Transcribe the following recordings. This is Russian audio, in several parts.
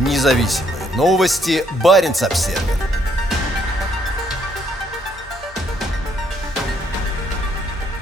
Независимые новости. Барин обсерва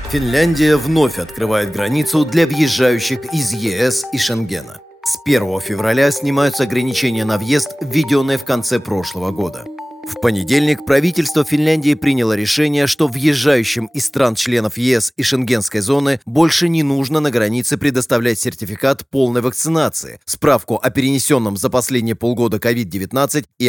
Финляндия вновь открывает границу для въезжающих из ЕС и Шенгена. С 1 февраля снимаются ограничения на въезд, введенные в конце прошлого года. В понедельник правительство Финляндии приняло решение, что въезжающим из стран-членов ЕС и Шенгенской зоны больше не нужно на границе предоставлять сертификат полной вакцинации, справку о перенесенном за последние полгода COVID-19 и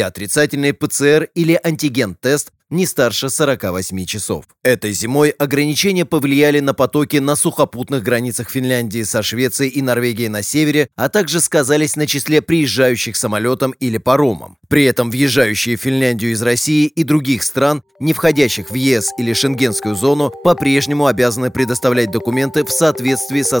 отрицательный ПЦР или антиген-тест не старше 48 часов. Этой зимой ограничения повлияли на потоки на сухопутных границах Финляндии со Швецией и Норвегией на севере, а также сказались на числе приезжающих самолетом или паромом. При этом въезжающие в Финляндию из России и других стран, не входящих в ЕС или Шенгенскую зону, по-прежнему обязаны предоставлять документы в соответствии со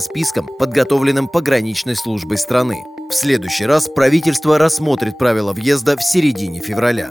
списком, подготовленным пограничной службой страны. В следующий раз правительство рассмотрит правила въезда в середине февраля.